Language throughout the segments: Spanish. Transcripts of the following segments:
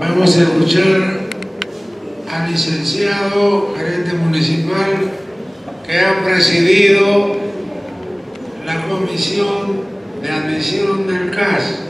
Vamos a escuchar al licenciado gerente municipal que ha presidido la comisión de admisión del CAS.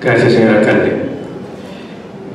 Gracias, señor alcalde.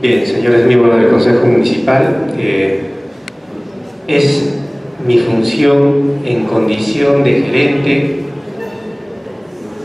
Bien, señores miembros del Consejo Municipal, eh, es mi función en condición de gerente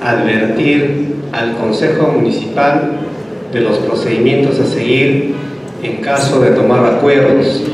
advertir al Consejo Municipal de los procedimientos a seguir en caso de tomar acuerdos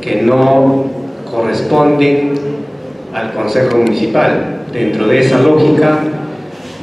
que no corresponden al Consejo Municipal. Dentro de esa lógica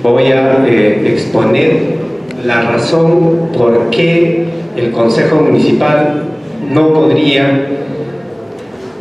voy a eh, exponer la razón por qué el Consejo Municipal no podría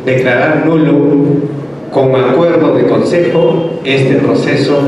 declarar nulo con acuerdo de consejo este proceso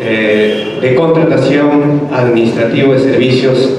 eh, de contratación administrativo de servicios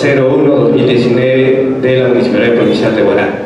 01-2019 de la Municipalidad Provincial de Guará.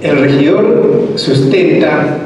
El regidor sustenta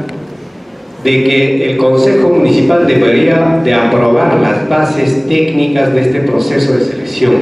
de que el Consejo Municipal debería de aprobar las bases técnicas de este proceso de selección.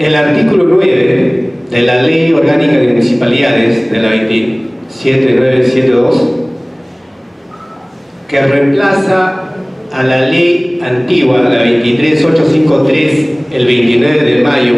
El artículo 9 de la Ley Orgánica de Municipalidades de la 27972 que reemplaza a la ley antigua, la 23853, el 29 de mayo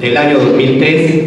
del año 2003,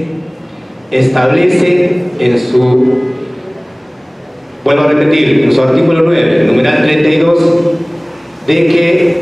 establece en su, vuelvo a repetir, en su artículo 9, numeral 32, de que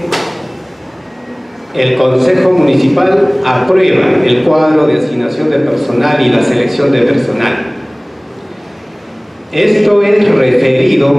el Consejo Municipal aprueba el cuadro de asignación de personal y la selección de personal. Esto es referido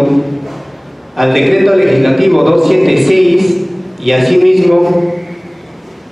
al decreto legislativo 276 y asimismo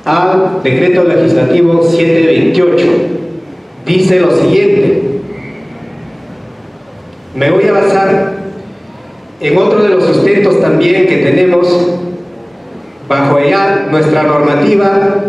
al decreto legislativo 728. Dice lo siguiente, me voy a basar en otro de los sustentos también que tenemos bajo ya nuestra normativa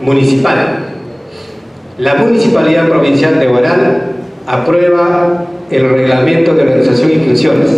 municipal. La Municipalidad Provincial de Guaral aprueba el reglamento de organización y funciones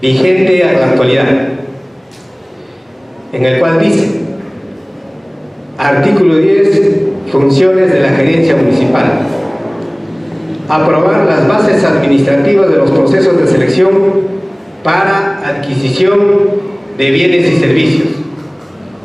vigente a la actualidad, en el cual dice, artículo 10, funciones de la gerencia municipal, aprobar las bases administrativas de los procesos de selección para adquisición de bienes y servicios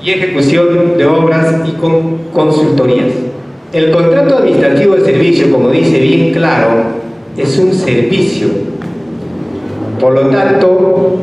y ejecución de obras y con consultorías. El contrato administrativo de servicio, como dice bien claro, es un servicio por lo tanto,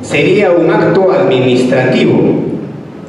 sería un acto administrativo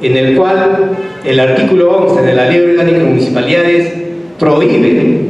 en el cual el artículo 11 de la Ley Orgánica de Municipalidades prohíbe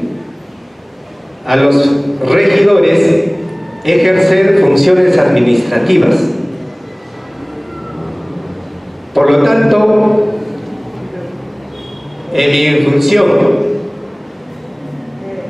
a los regidores ejercer funciones administrativas. Por lo tanto, en mi función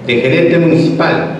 de gerente municipal,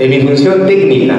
en mi función técnica,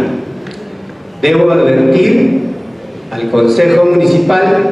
debo advertir al Consejo Municipal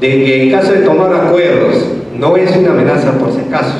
de que en caso de tomar acuerdos, no es una amenaza por si acaso,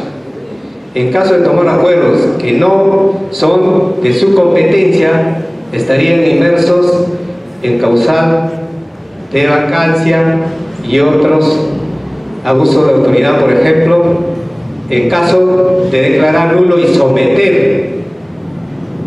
en caso de tomar acuerdos que no son de su competencia, estarían inmersos en causal de vacancia y otros abusos de autoridad, por ejemplo, en caso de declarar nulo y someter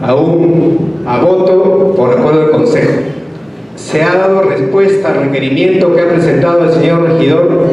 a a voto por acuerdo del Consejo. Se ha dado respuesta al requerimiento que ha presentado el señor regidor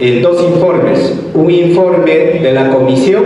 en dos informes, un informe de la comisión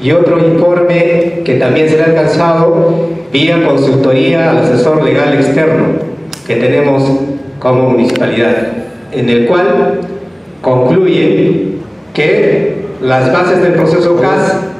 y otro informe que también será alcanzado vía consultoría al asesor legal externo que tenemos como municipalidad, en el cual concluye que las bases del proceso CAS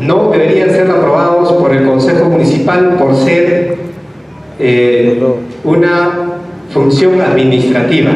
no deberían ser aprobados por el Consejo Municipal por ser eh, una función administrativa.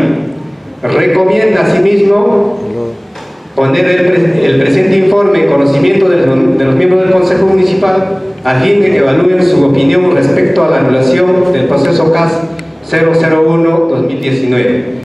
Recomienda asimismo poner el, presente informe en conocimiento de los, de los, miembros del Consejo Municipal a fin de que evalúen su opinión respecto a la anulación del proceso CAS 001-2019.